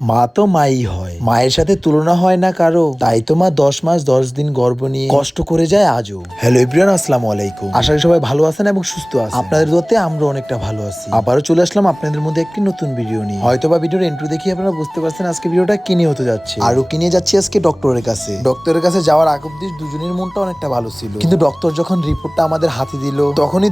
মা তো মাই হয়। মায়ের সাথে তুলনা হয় না কারও। তাই তো মা দশ মাস, দশ দিন গর্ভ নিয়ে কষ্ট করে যায় আজও। হ্যালো ইব্রিয়ান আসসালামু আলাইকুম। আশা করি সবাই ভালো আছেন এবং সুস্থ আছেন। আপনাদের দোয়াতে আমরা অনেকটা ভালো আছি। আবারও চলে আসলাম আপনাদের মধ্যে একটি নতুন ভিডিও নিয়ে। হয়তো বা ভিডিওর এন্ট্রি দেখে আপনারা বুঝতে পারছেন আজকে ভিডিওটা কিনে হতে যাচ্ছে। আরও কিনে যাচ্ছি আজকে ডক্টরের কাছে। ডক্টরের কাছে যাওয়ার আগ অব্দি দুজনের মনটা অনেকটা ভালো ছিল। কিন্তু ডক্টর যখন রিপোর্টটা আমাদের হাতে দিল, তখনই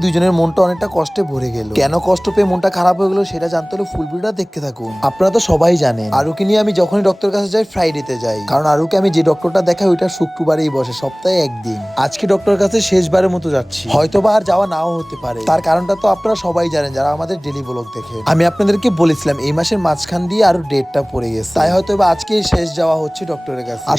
দুজনের মনটা অনেকটা কষ্টে ভরে গেল। কেন কষ্ট পেয়ে মনটা খারাপ হয়ে গেলো সেটা জানতে হলে ফুল ভিডিওটা দেখতে থাকুন। আপনারা তো সবাই জানেন। আরুকে নিয়ে আমি যখনই ডক্টর কাছে যাই ফ্রাইডেতে যাই। কারণ আরুকে আমি যে ডক্টরটা দেখাই ওইটা শুক্রবারেই বসে সপ্তাহে একদিন। আজকে ডক্টর কাছে শেষবারের মতো যাচ্ছি। হয়তো বা আর যাওয়া নাও হতে পারে। তার কারণটা তো আপনারা সবাই জানেন যারা আমাদের ডেলি ব্লগ দেখে। আমি আপনাদেরকে বলেছিলাম এই মাসের মাঝখান দিয়ে আরও ডেটটা পড়ে গেছে। তাই হয়তো বা আজকে শেষ যাওয়া হচ্ছে ডক্টরের কাছে। আর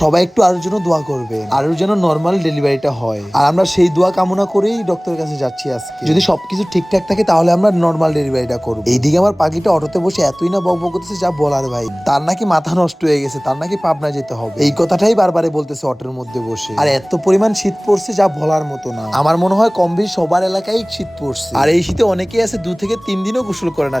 সবাই একটু আরোর জন্য দোয়া করবে আরোর যেন নর্মাল ডেলিভারিটা হয়। আর আমরা সেই দোয়া কামনা করেই ডক্টরের কাছে যাচ্ছি আজকে। যদি সবকিছু ঠিকঠাক থাকে তাহলে আমরা নর্মাল ডেলিভারিটা করব। এইদিকে আমার পাখিটা অটোতে বসে এতই না বকবক করতেছে যা বলার ভাই। তার নাকি মাথা নষ্ট হয়ে গেছে, তার নাকি পাবনা যেতে হবে। এই কথাটাই বারবারে বলতেছে অটোর মধ্যে বসে। আর এত পরিমাণ শীত পড়ছে যা বলার মতো না। আমার মনে হয় কম বেশি সবার এলাকায় শীত পড়ছে। আর এই শীতে অনেকেই আছে দু থেকে তিন দিনও গোসল করে না,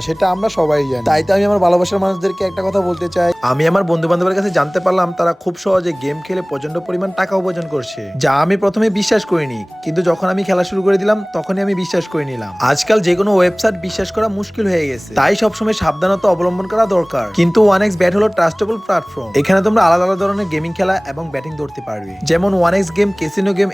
সেটা আমরা সবাই জানি। তাই তো আমি আমার ভালোবাসার মানুষদেরকে একটা কথা বলতে চাই। আমি আমার বন্ধু বান্ধবের কাছে জানতে পারলাম, তারা খুব সহজে গেম খেলে প্রচণ্ড পরিমাণ টাকা উপার্জন করছে। যা আমি প্রথমে বিশ্বাস করিনি, কিন্তু যখন আমি খেলা শুরু করে দিলাম, তখনই আমি বিশ্বাস করে নিলাম। আজকাল যে কোনো ওয়েবসাইট বিশ্বাস করা মুশকিল হয়ে গেছে। তাই সবসময় সাবধানতা অবলম্বন করা দরকার। কিন্তু ওয়ান এক্স ব্যাট হলো ট্রাস্টেবল প্ল্যাটফর্ম এখানে তোমরা আলাদা আলাদা ধরনের গেমিং খেলা এবং ব্যাটিং ধরতে পারবে। যেমন one X game casino game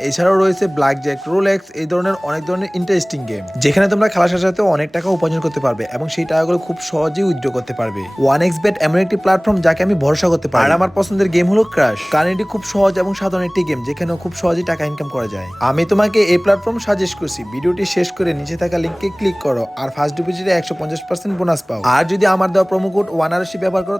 এছাড়াও রয়েছে ব্ল্যাক জ্যাক রোলেক্স এই ধরনের অনেক ধরনের ইন্টারেস্টিং গেম যেখানে তোমরা খেলার সাথে সাথে অনেক টাকা উপার্জন করতে পারবে এবং সেই টাকাগুলো খুব সহজেই উইথড্র করতে পারবে। ওয়ান এক্স বেট এমন একটি প্ল্যাটফর্ম যাকে আমি ভরসা করতে পারি। আর আমার পছন্দের গেম হলো ক্রাশ কারণ এটি খুব সহজ এবং সাধারণ একটি গেম যেখানে খুব সহজেই টাকা ইনকাম করা যায়। আমি তোমাকে এই প্ল্যাটফর্ম সাজেস্ট করছি। ভিডিওটি শেষ করে নিচে থাকা লিঙ্কে ক্লিক করো। আর ফার্স্ট ডিপোজিটে একশো পঞ্চাশ পার্সেন্ট বোনাস পাও। আর যদি আমার দেওয়া প্রোমো কোড ওয়ান আরসি ব্যবহার করো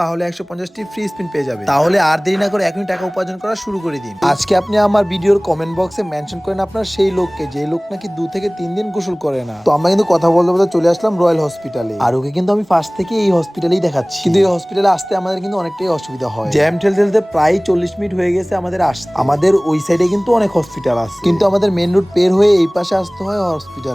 তাহলে একশো পঞ্চাশটি ফ্রি স্পিন পেয়ে যাবে। তাহলে আর দেরি না করে এখনই টাকা উপার্জন করা শুরু করে দিন। আজকে আপনি আমার ভিডিওর কমেন্ট বক্সে মেনশন করেন আপনার সেই লোককে যে লোক নাকি দু থেকে তিন দিন গোসল করে না। তো আমরা কিন্তু কথা বলতে বলতে চলে আসলাম রয়্যাল হসপিটালে আর ওকে কিন্তু আমি ফার্স্ট থেকে এই হসপিটালেই দেখাচ্ছি। কিন্তু এই হসপিটালে আসতে আমাদের কিন্তু অনেকটাই অসুবিধা হয়। জ্যাম ঠেলতে ঠেলতে প্রায় চল্লিশ মিনিট হয়ে গেছে আমাদের আসতে। আমাদের ওই সাইডে কিন্তু অনেক হসপিটাল আছে। কিন্তু আমাদের মেন রোড পের হয়ে এই পাশে আসতে হয় হসপিটাল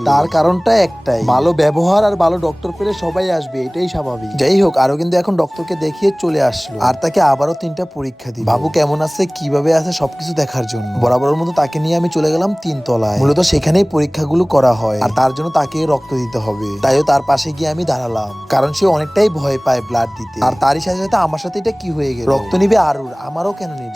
তার কারণটা একটাই। ভালো ব্যবহার আর ভালো ডক্টর পেলে সবাই আসবে এটাই স্বাভাবিক। যাই হোক আরও কিন্তু এখন ডক্টরকে দেখিয়ে চলে আসলো। আর তাকে আবারও তিনটা পরীক্ষা দিই বাবু কেমন আছে, কীভাবে আছে সবকিছু দেখার জন্য। বরাবরের মতো তাকে নিয়ে আমি চলে গেলাম তিন তলায়। মূলত সেখানেই পরীক্ষাগুলো করা হয়। আর তার জন্য তাকে রক্ত দিতে হবে। তাইও তার পাশে গিয়ে আমি দাঁড়ালাম। কারণ সে অনেকটাই ভয় পায় ব্লাড দিতে। আর তারই সাথে সাথে আমার সাথে এটা কি হয়ে গেল? রক্ত নিবে আরুর, আমারও কেন নিবে?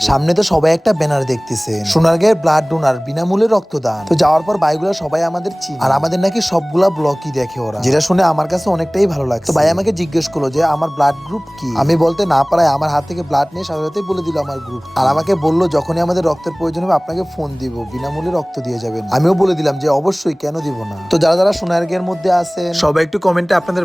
সামনে তো সবাই একটা ব্যানার দেখতেছে সোনারগাঁয়ের ব্লাড ডোনার বিনামূল্যে রক্তদান। তো যাওয়ার পর বাইগুলো সবাই আমাদের চিনে। আর আমাদের নাকি সবগুলা ব্লকই দেখে ওরা। যেটা শুনে আমার কাছে অনেকটাই ভালো লাগছে। ভাই আমাকে জিজ্ঞেস করল যে, আমার ব্লাড গ্রুপ কি? আমি বলতে না পারায় আমার হাত থেকে ব্লাড নিয়ে সাথে সাথেই বলে দিল আমার গ্রুপ আর আমাকে বলল, যখনই আমাদের রক্তের প্রয়োজন হবে, আপনাকে ফোন দিব। বিনামূল্যে রক্ত দিয়ে যাবেন। আমিও বলে দিলাম যে, অবশ্যই, কেন দিব না? তো যারা যারা সোনারগের মধ্যে আছে সবাই একটু কমেন্টে আপনাদের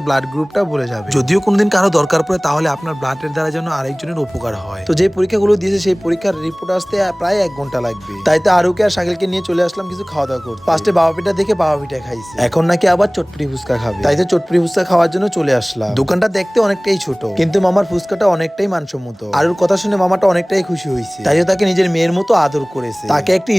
ব্লাড গ্রুপটা বলে যাবে। যদিও কোনোদিন কারও দরকার পড়ে, তাহলে আপনার ব্লাডের দ্বারা যেন আরেকজনের উপকার হয়। তো যে পরীক্ষাগুলো দিয়েছে, সেই পরীক্ষার রিপোর্ট আসতে প্রায় এক ঘণ্টা লাগবে। তাই তো আরুকে আর শাকিলকে নিয়ে চলে আসলাম কিছু খাওয়া দাওয়া করতে ফার্স্টে বাবা পিঠা দেখে বাবা পিঠা খাইছে। এখন নাকি আবার চটপুরি ফুচকা খাবে। তাই তো চটপুরি ফুচকা খাওয়ার জন্য চলে আসলাম। দোকানটা দেখতে অনেকটাই ছোট। কিন্তু মামার ফুচকাটা অনেকটাই মানসম্মত। আরুর কথা শুনে মামাটা অনেকটাই খুশি হয়েছে। তাই তাকে নিজের মেয়ের মতো আদর করেছে। তাকে একটি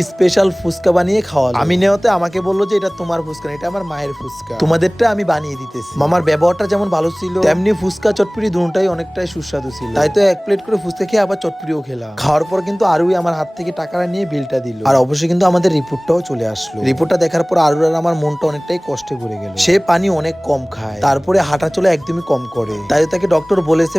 স্পেশাল ফুচকা বানিয়ে খাওয়ালো। আমি নেওয়াতে আমাকে বলল যে, এটা তোমার ফুচকা এটা আমার মায়ের ফুচকা। তোমাদেরটা আমি বানিয়ে দিতেছি। মামার ব্যবহারটা যেমন ভালো ছিল, তেমনি ফুচকা চটপুরি দুটাই অনেকটাই সুস্বাদু ছিল। তাই তো এক প্লেট করে ফুচকা খেয়ে আবার চটপুরিও খেলাম। খাওয়ার পর কিন্তু আরুই আমার হাত থেকে টাকাটা নিয়ে বিলটা দিল। আর অবশ্যই কিন্তু আমাদের রিপোর্টটাও চলে আসলো। রিপোর্টটা দেখার পর আরুর আর আমার মনটা অনেকটাই কষ্টে ভরে গেল। সে পানি অনেক কম খায়। তারপরে হাঁটা চলে একদমই কম করে। তাই তাকে ডক্টর বলেছে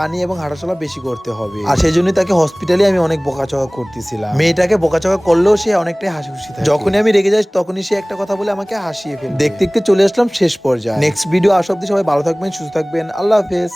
পানি এবং হাঁটাচলা বেশি করতে হবে। আর সেই জন্যই তাকে হসপিটালে আমি অনেক বকাচকা করতেছিলাম। মেয়েটাকে বকাচকা করলেও সে অনেকটাই হাসি খুশি থাকে। যখনই আমি রেগে যাই, তখনই সে একটা কথা বলে আমাকে হাসিয়ে ফেলে। দেখতে দেখতে চলে আসলাম শেষ পর্যায়ে। নেক্সট ভিডিও আসা অব্দি সবাই ভালো থাকবেন, সুস্থ থাকবেন। আল্লাহ হাফেজ।